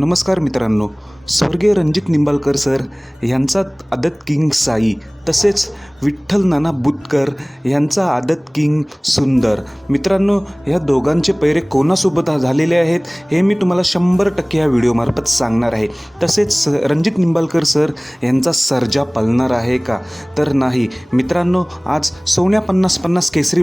नमस्कार मित्रांनो. स्वर्गीय रणजित निंबाळकर सर यांचा आदत किंग साई तसेच विठ्ठल नाना बुतकर यांचा आदत किंग सुंदर. मित्रांनो ह्या दोघांचे पैरे कोणासोबत झालेले आहेत हे मी तुम्हाला शंभर टक्के या व्हिडिओमार्फत सांगणार आहे. तसेच स रणजित निंबाळकर सर यांचा सर्जा पलणार आहे का? तर नाही. मित्रांनो आज सोन्या पन्नास पन्नास केसरी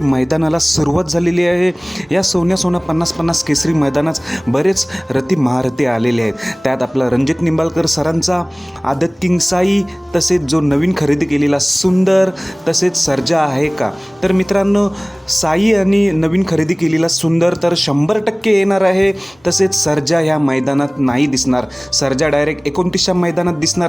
मैदानाला सुरुवात झालेली आहे. या सोन्या सोन्या पन्नास पन्नास केसरी मैदानात बरेच रती महारथी आलेले आहेत. त्यात आपला रणजित निंबाळकर सरांचा आदत किंग साई तसेच जो नवीन खरेदी केलेला सुंदर तसेच सर्जा आहे का? तर मित्रांनो साई आणि नवीन खरेदी केलेला सुंदर तर शंभर टक्के येणार आहे. तसेच सर्जा ह्या मैदानात नाही दिसणार. सर्जा डायरेक्ट एकोणतीसच्या मैदानात दिसणार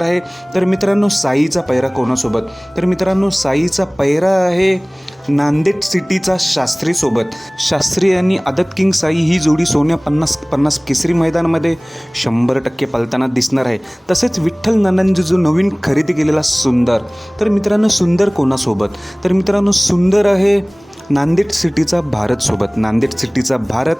आहे. तर मित्रांनो साईचा पैरा कोणासोबत? तर मित्रांनो साईचा पैरा आहे नांदेड सिटीचा शास्त्रीसोबत शास्त्री आणि आदत किंग साई ही जोडी सोन्या पन्नास पन्नास केसरी मैदानामध्ये शंभर टक्के पलताना दिसणार आहे. तसेच विठ्ठल नानांनी जो नवीन खरेदी केलेला सुंदर. तर मित्रांनो सुंदर कोणासोबत? तर मित्रांनो सुंदर आहे नांदेड सिटीचा भारतसोबत नांदेड सिटीचा भारत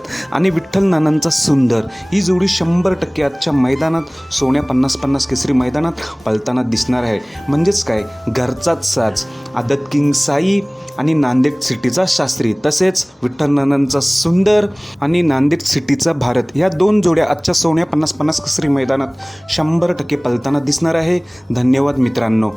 आणि विठ्ठल नानांचा सुंदर. ही जोडी शंभर टक्के आजच्या मैदानात सोन्या पन्नास पन्नास केसरी मैदानात पलताना दिसणार आहे. म्हणजेच काय? घरचाच साज. आदत किंग साई आणि नांदेड सिटीचा शास्त्री तसेच विठ्ठलनंदांचा सुंदर आणि नांदेड सिटीचा भारत. ह्या दोन जोड्या आजच्या सोन्या पन्नास पन्नास कसरी मैदानात शंभर टक्के पलताना दिसणार आहे. धन्यवाद मित्रांनो.